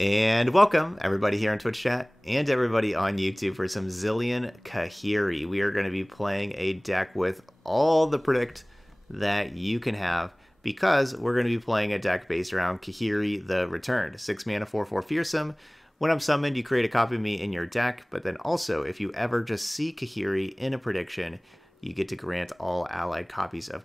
And welcome everybody here on Twitch chat and everybody on YouTube for some Zilean Khahiri. We are going to be playing a deck with all the predict that you can have because we're going to be playing a deck based around Khahiri the Returned. 6 mana 4-4 Fearsome. When I'm summoned, you create a copy of me in your deck, but then also if you ever just see Khahiri in a prediction, you get to grant all allied copies of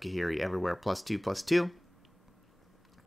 Khahiri everywhere plus 2 plus 2.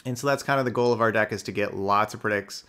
And so that's kind of the goal of our deck is to get lots of predicts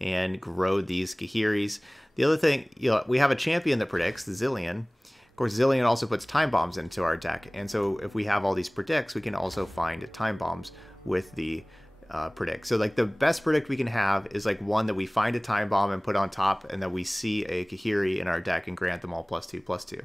and grow these Khahiris. The other thing, you know, we have a champion that predicts, the Zilean. Of course, Zilean also puts time bombs into our deck, and so if we have all these predicts, we can also find time bombs with the uh, predict. So like the best predict we can have is like one that we find a time bomb and put on top, and then we see a Khahiri in our deck and grant them all plus two, plus two.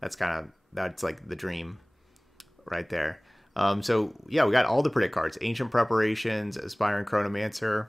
That's kind of that's like the dream right there. Um, so yeah, we got all the predict cards: Ancient Preparations, Aspiring Chronomancer,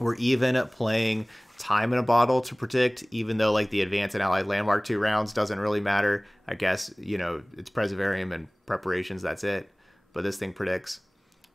we're even playing time in a bottle to predict, even though like the advanced and allied landmark two rounds doesn't really matter. I guess, you know, it's Preservarium and preparations, that's it. But this thing predicts.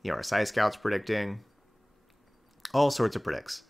You know, our Sai Scout's predicting. All sorts of predicts.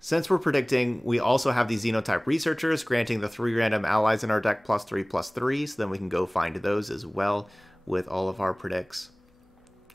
Since we're predicting, we also have these Xenotype researchers granting the three random allies in our deck plus three plus three, so then we can go find those as well with all of our predicts.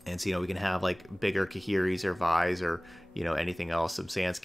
And so, you know, we can have like bigger Khahiris or Vise or, you know, anything else, some Sand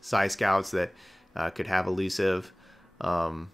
Sai Scouts that uh, could have elusive. Um,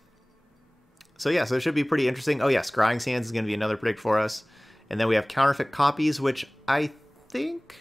so yeah, so it should be pretty interesting. Oh yeah, Scrying Sands is going to be another predict for us. And then we have counterfeit copies, which I think...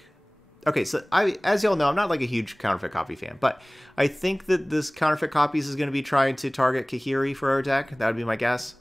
Okay, so I, as y'all know, I'm not like a huge counterfeit copy fan, but I think that this counterfeit copies is going to be trying to target Khahiri for our deck. That would be my guess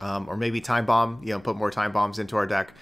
um, or maybe time bomb. You know, put more time bombs into our deck.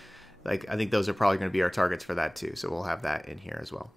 Like I think those are probably going to be our targets for that too. So we'll have that in here as well.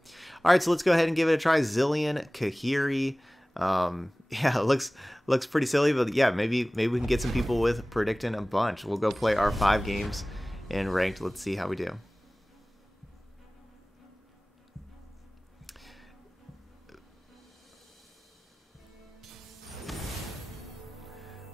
All right, so let's go ahead and give it a try. Zilean Khahiri. Um, yeah, it looks looks pretty silly, but yeah, maybe maybe we can get some people with predicting a bunch. We'll go play our five games in ranked. Let's see how we do.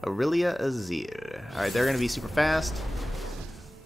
Irelia Azir. Alright, they're going to be super fast.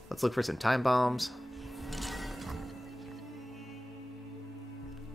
Let's look for some time bombs.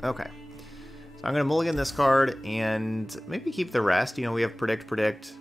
Okay. So I'm going to mulligan this card and maybe keep the rest. You know, we have Predict, Predict.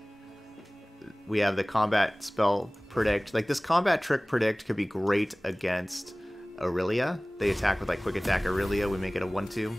We have the Combat spell Predict. Like, this Combat Trick Predict could be great against Irelia. They attack with, like, Quick Attack Irelia. We make it a 1-2.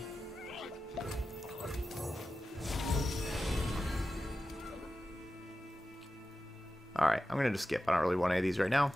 Alright, I'm going to just skip. I don't really want any of these right now.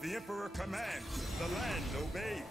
The Emperor commands, the land obeys.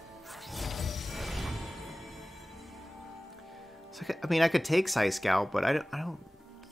So, I mean, I could take Sai Scout, but I don't, I don't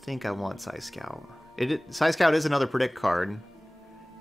think I want Sai Scout. It, Scout is another predict card.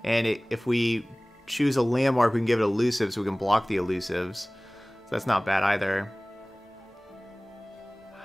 And it, if we choose a landmark, we can give it elusive so we can block the elusives. So that's not bad either.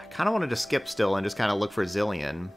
I kind of wanted to skip still and just kind of look for Zilean.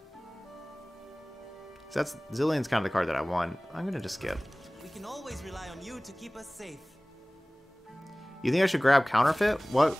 That's Zilean's kind of the card that I want. I'm gonna just skip. We can always rely on you to keep us safe. You think I should grab counterfeit? What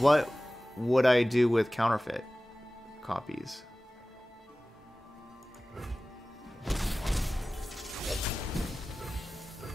what would I do with counterfeit copies?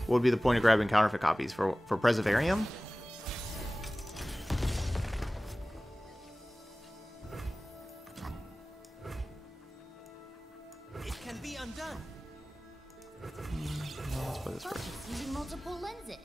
What would be the point of grabbing counterfeit copies? For, for Preservarium? It can be undone. Let's put this first. using multiple lenses.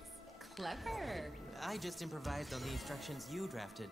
Clever. I just improvised on the instructions you drafted.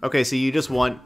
Okay, so you just want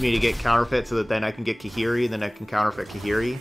me to get counterfeit so that then I can get Khahiri, and then I can counterfeit Khahiri?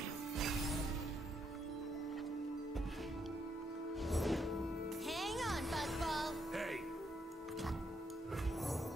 Hang on, Buzzball. Hey,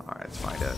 Alright, let's find it.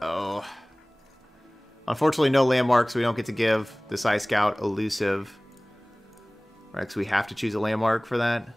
Oh. Unfortunately, no landmarks. We don't get to give the Sai Scout elusive. Right, because we have to choose a landmark for that.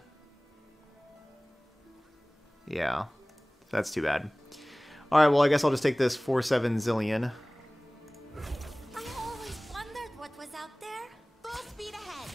Yeah. That's too bad. Alright, well, I guess I'll just take this 4-7 Zilean. I always wondered what was out there. Full speed ahead.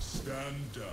Stand down.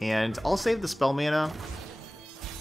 And I'll save the spell mana.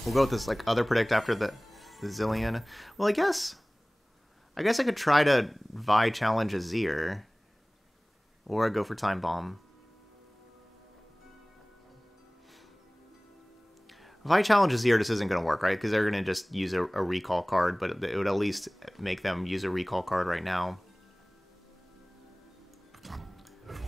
We'll go with this like other predict after the, the Zilean. Well, I guess... I guess I could try to Vi challenge Azir. Or I go for Time Bomb. Vi challenge Azir this isn't going to work, right? Because they're going to just use a, a recall card, but it would at least make them use a recall card right now.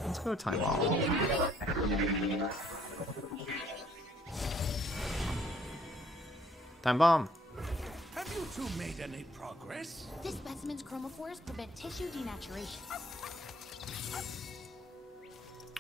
Let's go Time Bomb. Time Bomb. Have you two made any progress? This specimen's chromophores prevent tissue denaturation.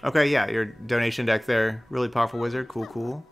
Okay, yeah, your donation deck there. Really powerful wizard. Cool, cool.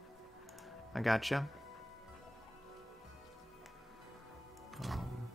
I gotcha. Um,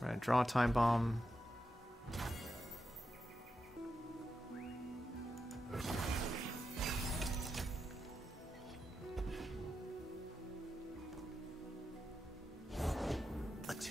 right, draw a time bomb.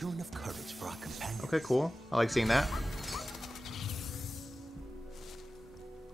Tune of courage for our companions. Okay, cool. I like seeing that.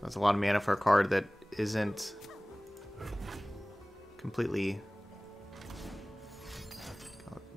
That's a lot of mana for a card that isn't completely...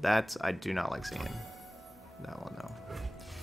That I do not like seeing. That one, though.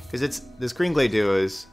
Because it's... This Green Glade Duo is...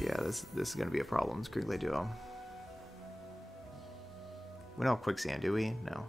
Yeah, this, this is going to be a problem. This Green Glade Duo. We don't have Quicksand, do we? No.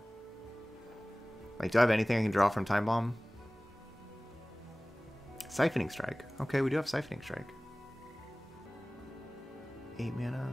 Like, do I have anything I can draw from Time Bomb? Siphoning Strike. Okay, we do have Siphoning Strike. 8 mana.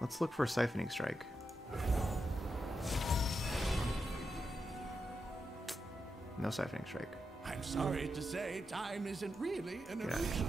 Let's look for a Siphoning Strike. No Siphoning Strike. I'm sorry to say, time isn't really an illusion.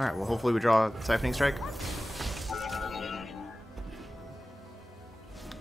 Alright, well hopefully we draw a Siphoning Strike.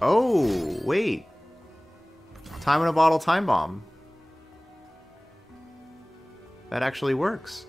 Oh, wait. Time in a bottle time bomb. That actually works.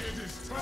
It is time.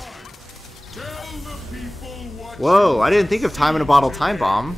Tell the people what Whoa, I didn't think of time in a bottle time bomb.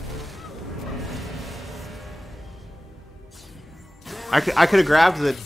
I could, I could have grabbed the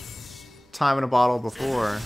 time in a bottle before.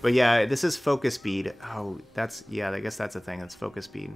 But yeah, this is focus speed. Oh, that's, yeah, I guess that's a thing. That's focus speed.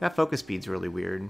That focus speed's really weird.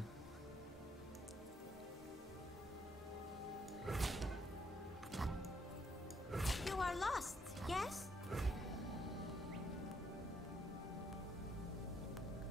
You are lost, yes?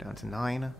Down to nine.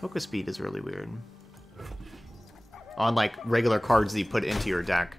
Focus speed is really weird. On like regular cards that you put into your deck,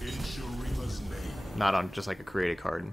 in name. not on just like a created card.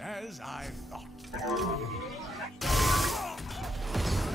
As I thought.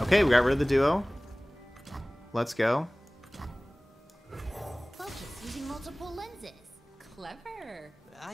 Okay, we got rid of the duo. Let's go.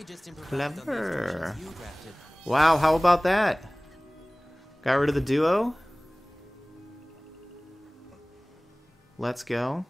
Drafted. Wow, how about that? Got rid of the duo. Let's go.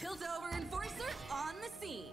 Piltover Enforcer on the scene.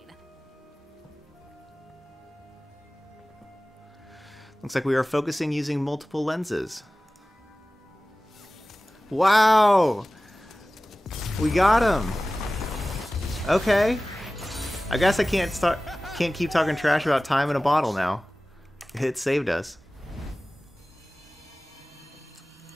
Looks like we are focusing using multiple lenses. Wow! We got him. Okay. I guess I can't start can't keep talking trash about time in a bottle now. It saved us.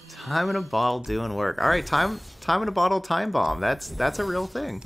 Time in a bottle doing work. All right, time time in a bottle time bomb. That's that's a real thing.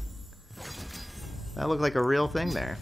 That looked like a real thing there.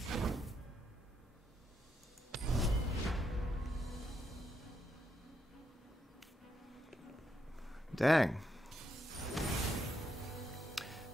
Dang.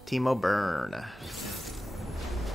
Teemo Burn.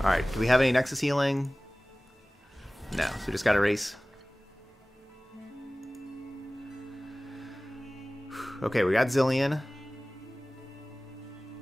Alright, do we have any Nexus healing? No, so we just got to race. Okay, we got Zilean.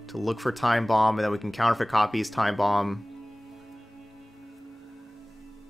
To look for Time Bomb, and then we can counterfeit copies, Time Bomb.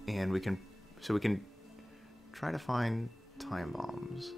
And we can... So we can try to find Time Bombs.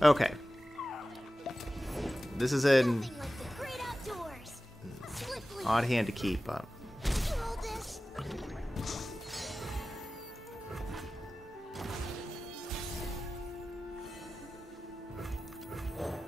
Okay. This is an Nothing like the great outdoors. Swiftly odd hand to keep up.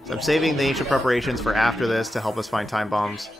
So I'm saving the ancient preparations for after this to help us find time bombs.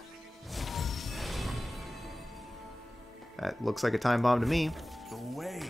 That looks like a time bomb to me. The way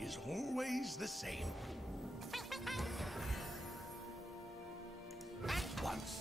is always the same. Once.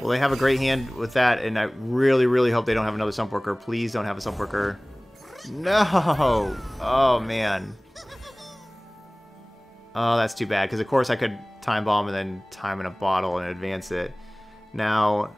Well, they have a great hand with that, and I really, really hope they don't have another sump worker. Please don't have a sump worker. No! Oh, man. Oh, that's too bad, because of course I could time bomb and then time in a bottle and advance it. Now...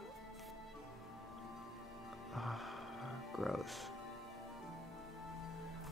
growth.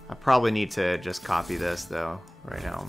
I probably need to just copy this, though, right now.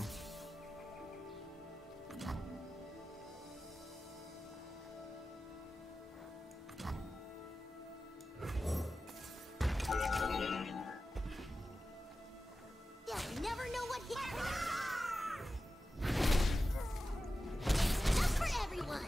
They'll never know what hit. Just for everyone.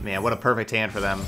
Man, what a perfect hand for them.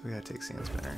So we gotta take Sand Spinner.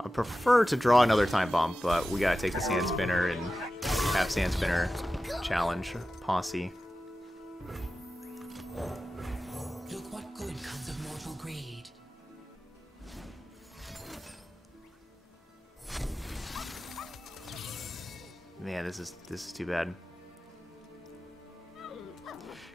I prefer to draw another Time Bomb, but we gotta take the Sand Spinner and have Sand Spinner challenge Posse. Look what good comes of mortal greed. Man, this is this is too bad.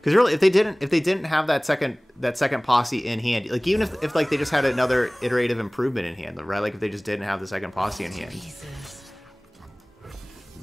Because really, if they didn't if they didn't have that second that second posse in hand, like even if if like they just had another iterative improvement in hand, right? Like if they just didn't have the second posse in hand,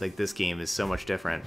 like this game is so much different.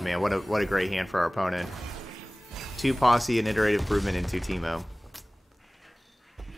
Man, what a what a great hand for our opponent. Two posse and iterative improvement into Teemo.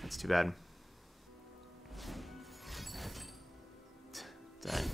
That's too bad. Done.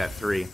That three.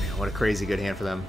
Man, what a crazy good hand for them.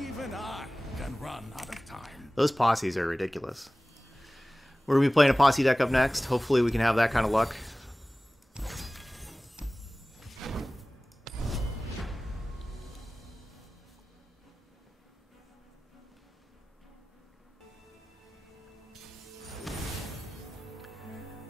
Even I can run out of time. Those posses are ridiculous. We're going to be playing a posse deck up next. Hopefully we can have that kind of luck.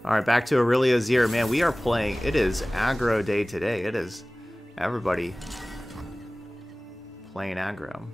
Alright, back to Irelia Azir. Man, we are playing. It is aggro day today. It is everybody playing aggro.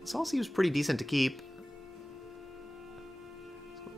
This all seems pretty decent to keep.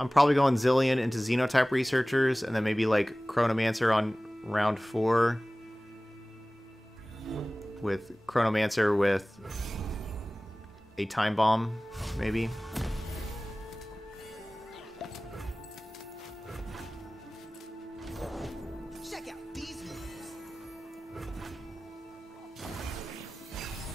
I'm probably going Zilean into Xenotype Researchers, and then maybe like Chronomancer on round four. With Chronomancer with a Time Bomb, maybe.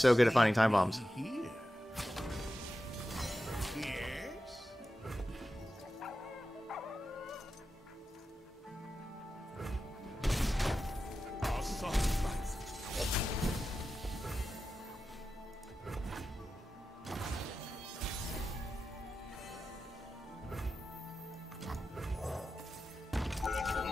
So good at finding Time Bombs.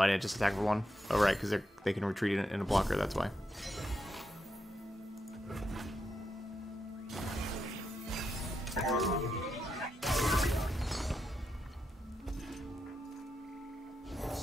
I didn't just attack for one. Oh, right, because they can retreat in, in a blocker, that's why.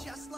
Just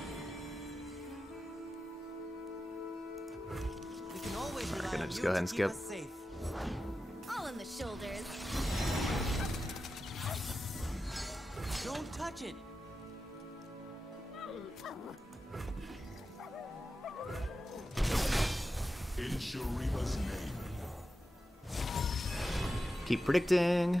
Keep predicting.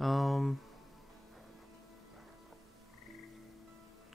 Um.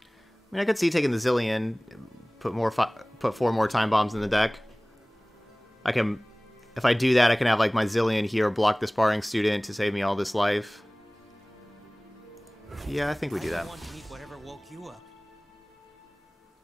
I mean, I could see taking the Zilean, put more, fi put four more time bombs in the deck. I can, if I do that, I can have like my Zilean here block the sparring student to save me all this life. Yeah, I think we do that. Want to meet whatever woke you up.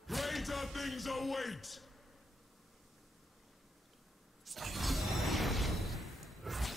Greater things await!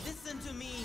Listen to me.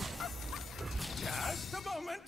Just a moment!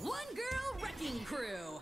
One girl wrecking crew.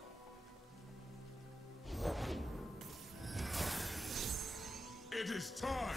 Time!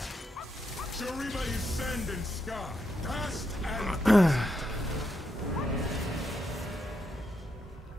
Shurima is sand and sky, past and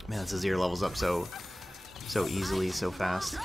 Man, this Azir levels up so, so easily, so fast.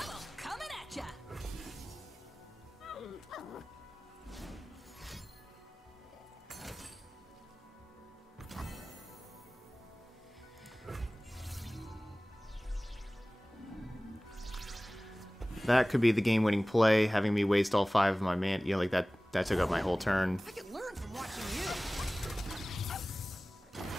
That could be the game-winning play, having me waste all five of my man. You know, like that. That took up my whole turn. I can learn from watching you.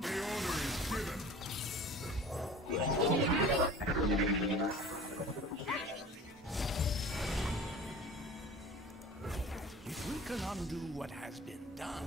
the order is given. If we can undo what has been done,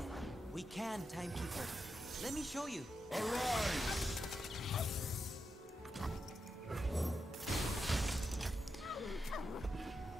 We can, Timekeeper. Let me show you. Arise!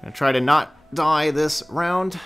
Gonna try to not die this round.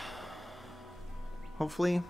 Hopefully.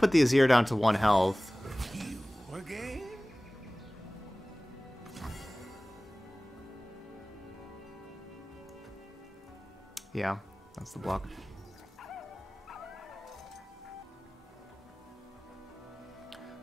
Put the Azir down to one health. Yeah, that's the block.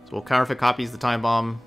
So we'll counterfeit copies the time bomb.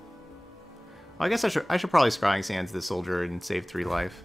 Well, I guess I should I should probably scrying sands this soldier and save three life.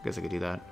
I guess I could do that.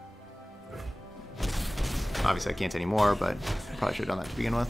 Obviously I can't anymore, but probably should have done that to begin with.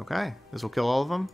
Okay, this will kill all of them.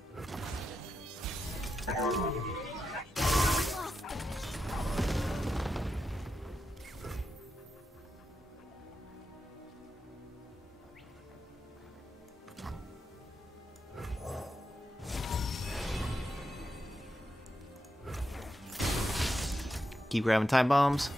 Keep grabbing time bombs.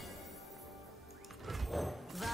Vi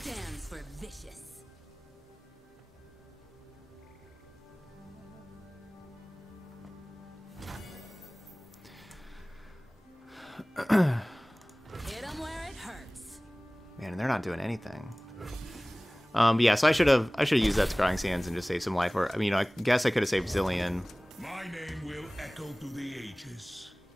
stands for vicious. Hit 'em where it hurts. Man, and they're not doing anything. Um, yeah, so I should have I should have used that scrying sands and just saved some life. Or I mean, I guess I could have saved Zilean,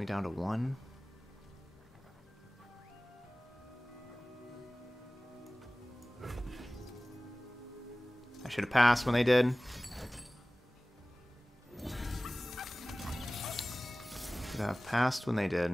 me down to one. I should have passed when they did. Should have passed when they did.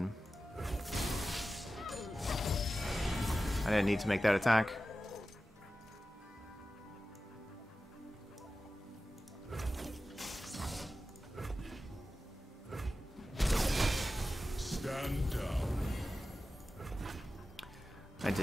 I didn't need to make that attack.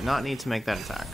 Did not need to make that attack.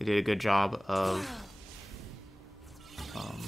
They did a good job of um,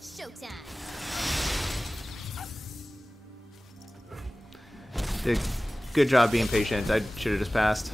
Showtime. did a good job being patient. I should have just passed.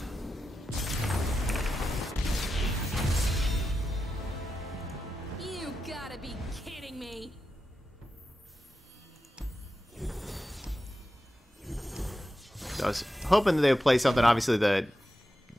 Hoping that they would play something. Obviously, the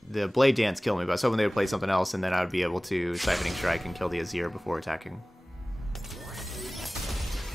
the blade dance killed me, but I was hoping they would play something else, and then I would be able to siphoning strike and kill the Azir before attacking.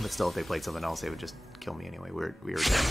But still, if they played something else, they would just kill me anyway. We were, we were dead.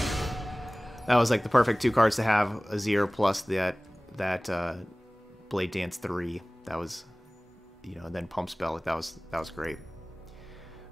That was like the perfect two cards to have: Azir plus that that uh, blade dance three. That was, you know, and then pump spell. That was that was great.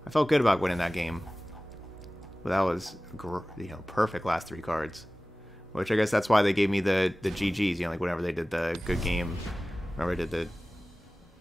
I felt good about winning that game. But that was you know perfect last three cards. Which I guess that's why they gave me the the GGs. You know, like whenever they did the good game, whenever I did the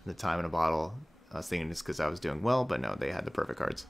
the time in a bottle. I was thinking it's because I was doing well, but no, they had the perfect cards.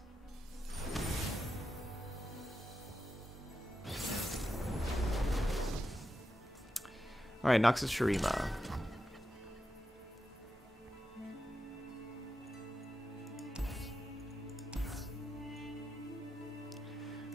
All right, Noxus Shurima.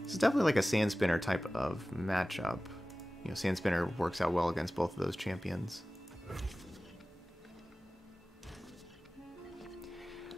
This is definitely like a Sand Spinner type of matchup. You know, Sand Spinner works out well against both of those champions.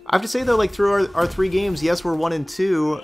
I have to say though, like through our, our three games, yes, we're one and two,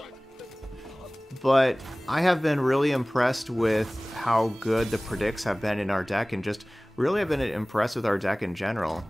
but I have been really impressed with how good the predicts have been in our deck, and just really have been impressed with our deck in general.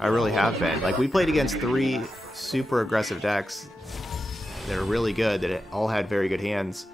I really have been. Like we played against three super aggressive decks that are really good, that all had very good hands.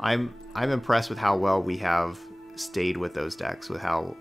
I'm I'm impressed with how well we have stayed with those decks, with how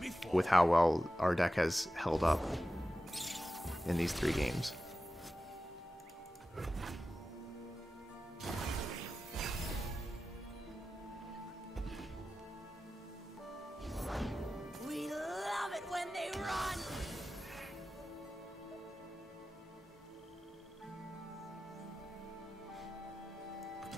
before? with how well our deck has held up in these three games.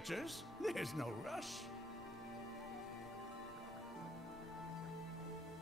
Researchers. There's no rush.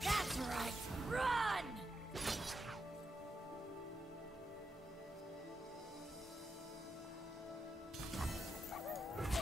That's right. Run.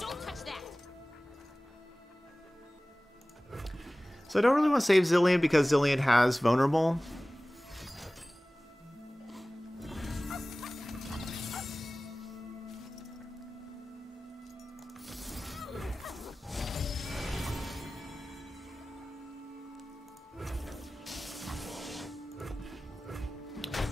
Don't touch that. So I don't really want to save Zilean because Zilean has vulnerable.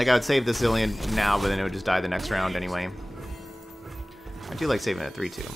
Like I would save the Zilean now, but then it would just die the next round anyway. I do like saving it 3-2. Do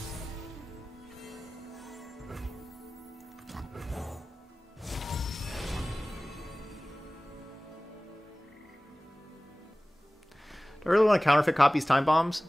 I really want to counterfeit copies time bombs?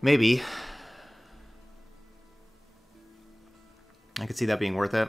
Maybe. I could see that being worth it.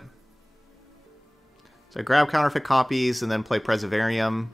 So grab counterfeit copies and then play Preservarium.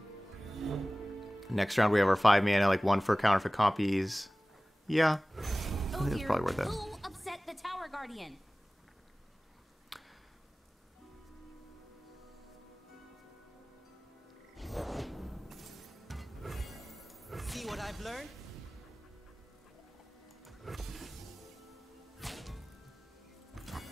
Next round we have our five mana, like one for counterfeit copies. Yeah, I think it's probably worth it. Upset the Tower Guardian? See what I've learned?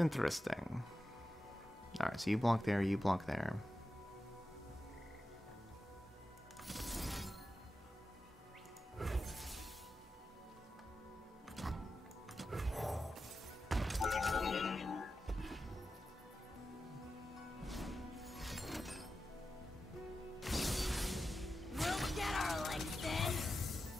Interesting. Alright, so you block there, you block there.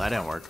That didn't work.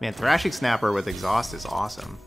Man, Thrashing Snapper with Exhaust is awesome.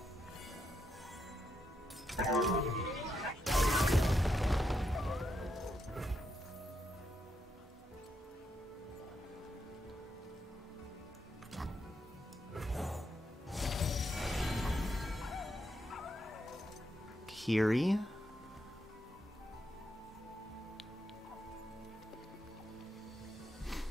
Kiri.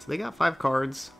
Alright, so they got five cards.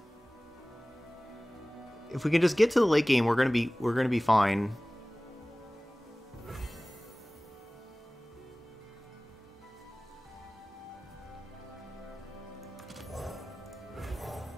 If we can just get to the late game, we're gonna be we're gonna be fine.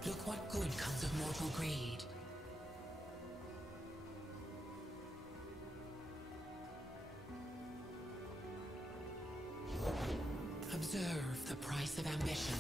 Look what good comes of mortal greed. Observe the price of ambition.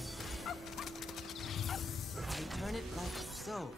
I turn it like so.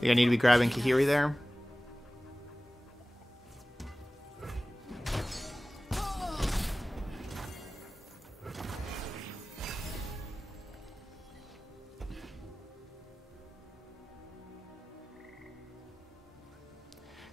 You need to be grabbing Khahiri there.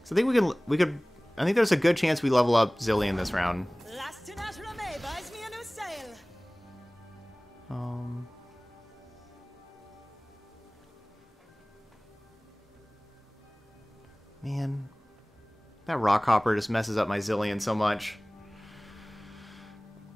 So I think we can we could I think there's a good chance we level up Zilean this round. Man, that rock hopper just messes up my Zilean so much.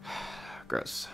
Gross.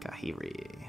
Khahiri.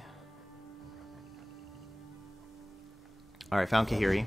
Alright, found Khahiri.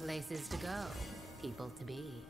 Places to go, people to be.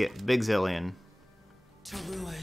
Get Big Zilean. To ruin.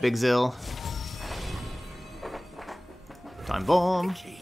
Big Zill. Time bomb. Kenya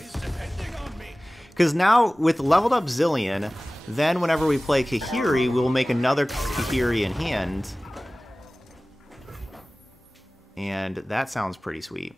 is depending on me. Because now, with leveled up Zilean, then whenever we play Khahiri, we'll make another Khahiri in hand. And that sounds pretty sweet.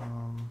Um,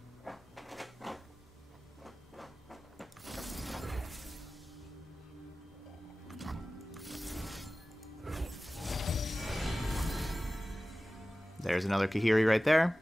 There's another Khahiri right there.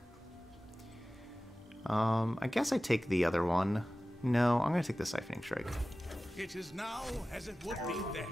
Um, I guess I take the other one. No, I'm gonna take the Siphoning Strike. It is now as it would be then.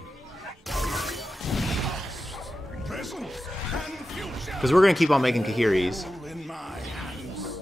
Present and future. Because we're gonna keep on making Khahiris. All in my hands.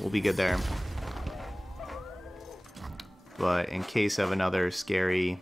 We'll be good there. But in case of another scary...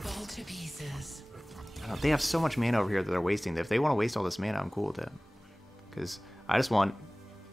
Fall to pieces. I don't know, they have so much mana over here that they're wasting. If they want to waste all this mana, I'm cool with it. Because I just want,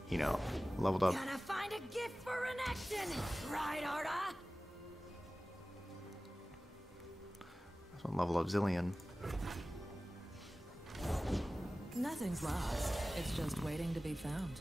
you know, leveled up. Gonna find a gift for Renekton, right, Arda? I just level up Zilean. Nothing's lost. It's just waiting to be found.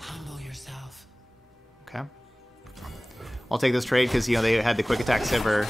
Humble yourself. Okay. I'll take this trade because, you know, they had the quick attack Sivir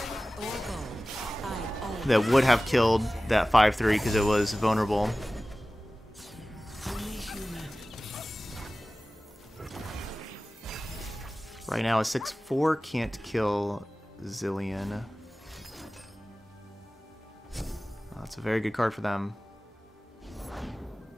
that would have killed that 5-3 because it was vulnerable. Right now, a 6-4 can't kill Zilean. That's a very good card for them.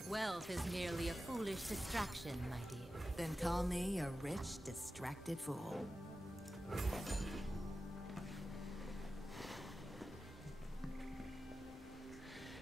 Wealth is merely a foolish distraction, my dear. Then call me a rich, distracted fool.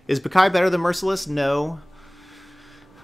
Is Bakai better than Merciless? No.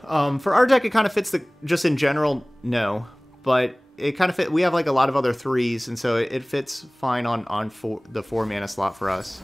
Um, for our deck, it kind of fits the just in general. No, but it kind of fit. We have like a lot of other threes, and so it, it fits fine on on four, the four mana slot for us.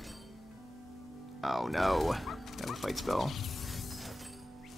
Oh no, no fight spell.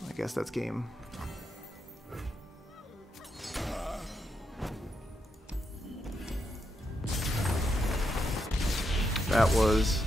I guess that's game. That was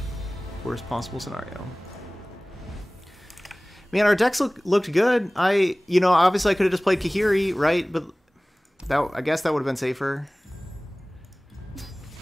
worst possible scenario. Man, our decks look, looked good. I, you know, obviously I could have just played Khahiri, right? But that, I guess that would have been safer.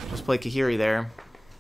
Just play Khahiri there.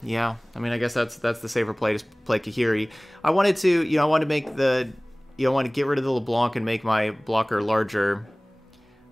Yeah, I mean, I guess that's that's the safer play. Just play Khahiri. I wanted to, you know, I wanted to make the, you know, I want to get rid of the LeBlanc and make my blocker larger.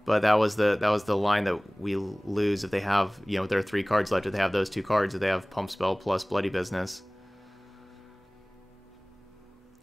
But that was the that was the line that we lose if they have, you know, there are three cards left. If they have those two cards, if they have Pump Spell plus Bloody Business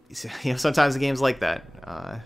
you know, sometimes the game's like that. Uh,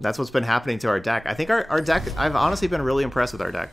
that's what's been happening to our deck. I think our, our deck, I've honestly been really impressed with our deck.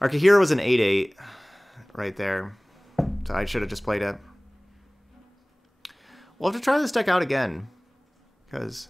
Our Kahira was an 8-8 right there. So I should have just played it. We'll have to try this deck out again. Because...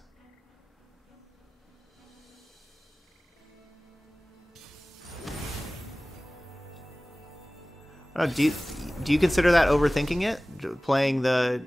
Uh, do you, do you consider that overthinking it? Playing the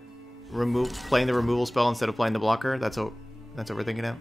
remove playing the removal spell instead of playing the blocker? That's o that's overthinking it.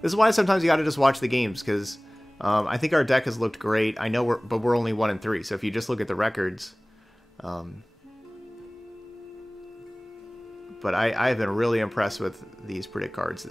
This is why sometimes you got to just watch the games because um, I think our deck has looked great. I know we're but we're only one and three. So if you just look at the records, um, but I I have been really impressed with these predict cards.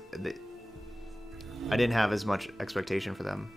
I didn't have as much expectation for them.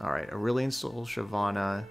Alright, Aurelion Sol, Shyvana.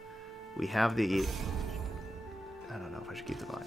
We have the... I don't know if I should keep the body.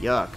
Yuck.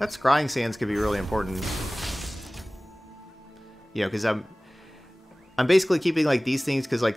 That scrying sands could be really important. You know, because I'm I'm basically keeping like these things because like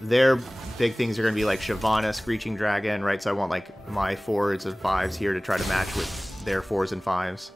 their big things are going to be like Shyvana, Screeching Dragon, right? So I want like my fours and fives here to try to match with their fours and fives.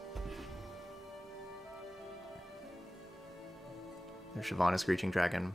There's Shyvana, Screeching Dragon.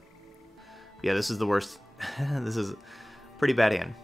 Yeah, this is the worst. this is pretty bad hand.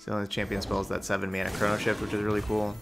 So the only champion spell is that 7 mana Chrono Shift, which is really cool.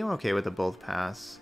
Think I'm okay with the both pass.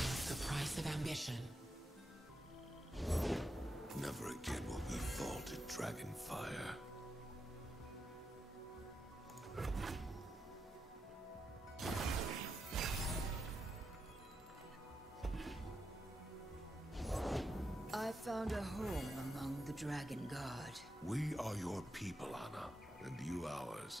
Found a home among the Dragon God. We are your people, Anna, and you ours.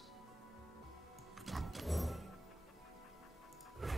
Pray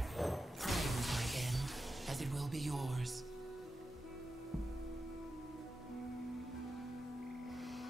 with my as it will be yours.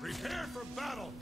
Prepare for battle!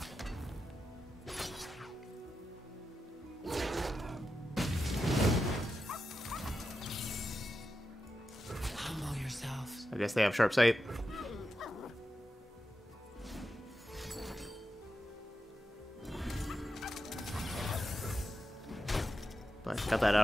Humble yourselves. I guess they have sharp sight.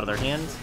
Of their hands.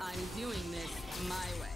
I'm doing this my way.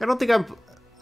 I don't think I'm.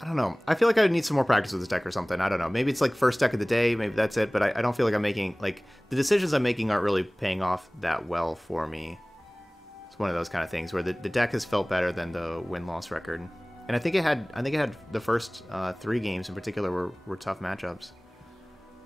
I don't know. I feel like I need some more practice with this deck or something. I don't know. Maybe it's like first deck of the day. Maybe that's it. But I, I don't feel like I'm making like the decisions I'm making aren't really paying off that well for me. It's one of those kind of things where the, the deck has felt better than the win loss record. And I think it had. I think it had the first uh, three games in particular were, were tough matchups,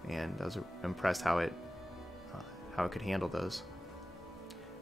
and I was impressed how it uh, how it could handle those.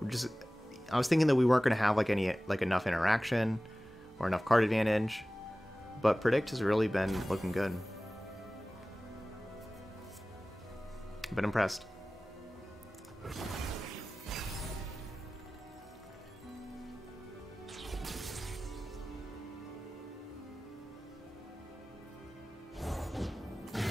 We're just. I was thinking that we weren't going to have like any like enough interaction or enough card advantage. But Predict has really been looking good. Been impressed.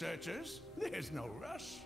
Carefully, researchers. There's no rush.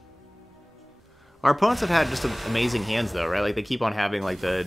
Our opponents have had just amazing hands though, right? Like they keep on having like the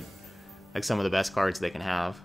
like some of the best cards they can have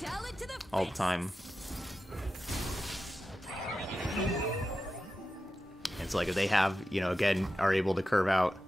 Tell it to the all the time. It's like if they have, you know, again, are able to curve out,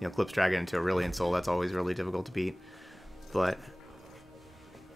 you know, Clips Dragon into Aurelion Sol, that's always really difficult to beat. But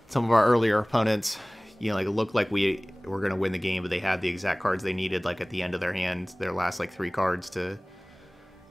some of our earlier opponents, you know, like it looked like we were going to win the game, but they had the exact cards they needed, like at the end of their hand, their last like three cards to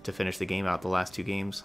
to finish the game out. The last two games,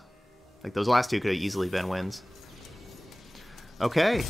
like those last two could have easily been wins. Okay,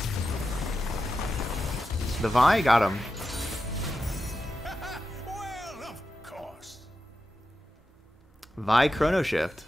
the Vi got him. well, of course. Vi Chrono Shift.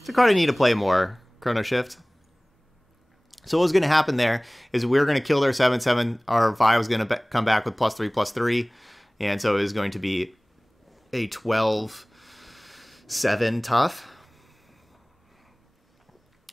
It's a card I need to play more. Chrono Shift. So what was going to happen there is we're going to kill their 7-7. Our Vi was going to come back with plus 3, plus 3. And so it was going to be a 12-7 tough.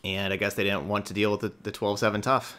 And I guess they didn't want to deal with the, the 12-7 tough.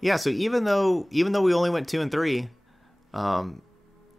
Yeah, so even though even though we only went two and three, um,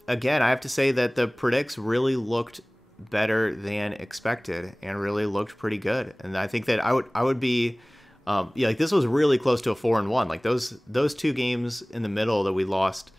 again, I have to say that the predicts really looked better than expected and really looked pretty good. And I think that I would I would be um, yeah, like this was really close to a four and one. Like those those two games in the middle that we lost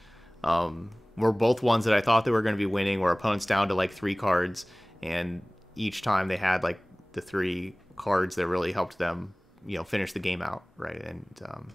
um, were both ones that I thought they were going to be winning. Where opponents down to like three cards, and each time they had like the three cards that really helped them, you know, finish the game out, right? And um,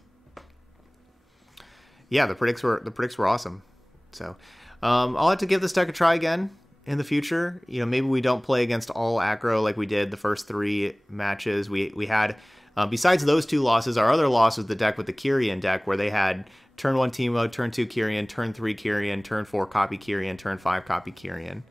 yeah, the predicts were the predicts were awesome. So um, I'll have to give this deck a try again in the future. You know, maybe we don't play against all aggro like we did the first three matches. We we had uh, besides those two losses, our other loss was the deck with the Kyrian deck where they had turn one Teemo, turn two Kyrian, turn three Kyrian, turn four copy Kyrian, turn five copy Kyrian.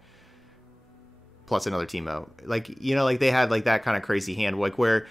Plus another Teemo. Like, you know, like they had like that kind of crazy hand. Like where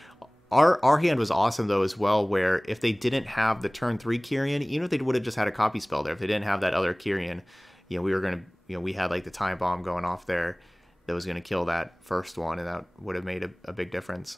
our our hand was awesome though as well, where if they didn't have the turn three Kyrian, even if they would have just had a copy spell there, if they didn't have that other Kyrian, you know, we were gonna you know, we had like the time bomb going off there that was gonna kill that first one and that would have made a, a big difference.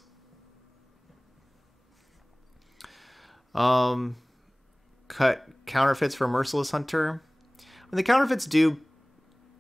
Um cut counterfeits for Merciless Hunter. When the counterfeits do,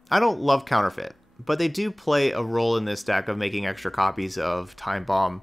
I don't love counterfeit, but they do play a role in this deck of making extra copies of Time Bomb,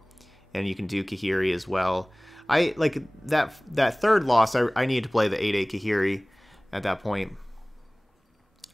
and you can do Khahiri as well. I like that that third loss. I, I needed to play the eight eight Khahiri at that point.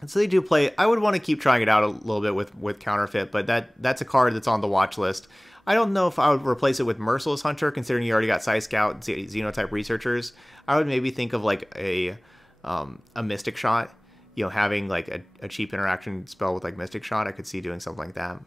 And so they do play. I would want to keep trying it out a little bit with with counterfeit, but that that's a card that's on the watch list. I don't know if I would replace it with Merciless Hunter, considering you already got Psi Scout, Xenotype Researchers. I would maybe think of like a um, a Mystic Shot. You know, having like a, a cheap interaction spell with like Mystic Shot, I could see doing something like that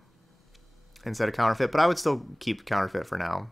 instead of counterfeit. But I would still keep counterfeit for now.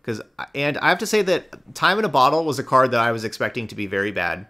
Because and I have to say that Time in a Bottle was a card that I was expecting to be very bad,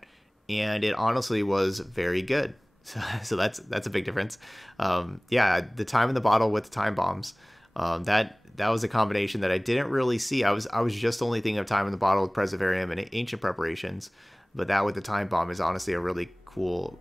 and it honestly was very good. So, so that's that's a big difference. Um, yeah, the Time in the Bottle with the Time Bombs. Um, that that was a combination that I didn't really see. I was I was just only thinking of Time in the Bottle with Preservarium and Ancient Preparations, but that with the Time Bomb is honestly a really cool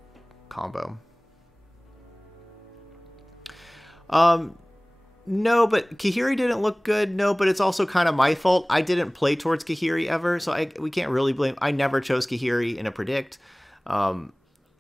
combo. Um, no, but Khahiri didn't look good. No, but it's also kind of my fault. I didn't play towards Khahiri ever, so I we can't really blame. I never chose Khahiri in a predict. Um,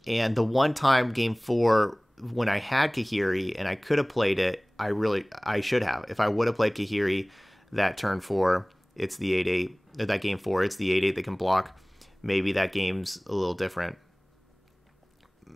and the one time game four when I had Khahiri and I could have played it, I really I should have. If I would have played Khahiri that turn four, it's the eight eight. That game four, it's the eight eight that can block. Maybe that game's a little different.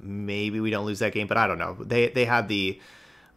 Maybe we don't lose that game, but I don't know. They they had the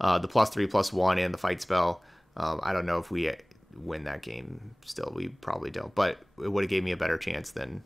uh, the plus three, plus one, and the fight spell. Um, I don't know if we win that game. Still, we probably don't. But it would have gave me a better chance than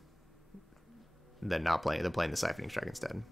than not playing than playing the siphoning strike instead.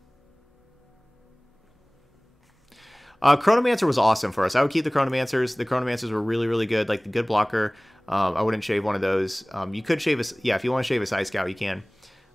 Uh, Chronomancer was awesome for us. I would keep the Chronomancers. The Chronomancers were really, really good. Like the good blocker. Um, I wouldn't shave one of those. Um, you could shave a yeah if you want to shave a Psi Scout you can,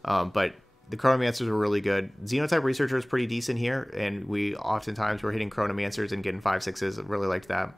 um, but the Chronomancers were really good. Xenotype Researcher is pretty decent here, and we oftentimes were hitting Chronomancers and getting five sixes. Really liked that.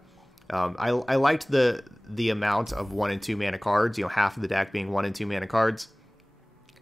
Um, I, I liked the the amount of one and two mana cards. You know, half of the deck being one and two mana cards.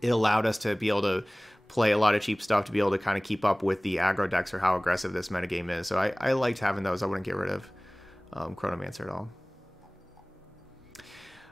It allowed us to be able to play a lot of cheap stuff to be able to kind of keep up with the aggro decks or how aggressive this metagame is. So I, I liked having those. I wouldn't get rid of um, Chronomancer at all.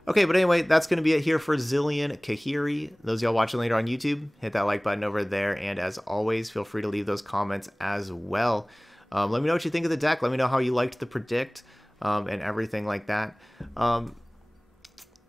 Okay, but anyway, that's going to be it here for Zilean Khahiri. Those y'all watching later on YouTube, hit that like button over there. And as always, feel free to leave those comments as well. Um, let me know what you think of the deck. Let me know how you liked the predict um, and everything like that. Um,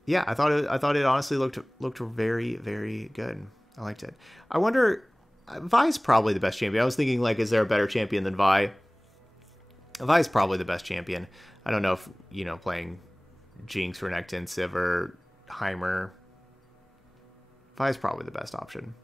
yeah, I thought it, I thought it honestly looked looked very very good. I liked it. I wonder, Vi's probably the best champion. I was thinking like, is there a better champion than Vi? Vi's probably the best champion. I don't know if you know playing Jinx, Renekton, Sivir, Heimer. Vi's probably the best option.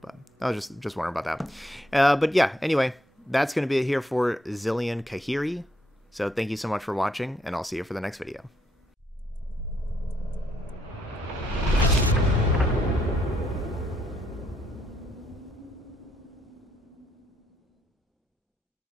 But I was just just wondering about that. Uh, but yeah, anyway, that's going to be it here for Zilean Khahiri. So thank you so much for watching, and I'll see you for the next video.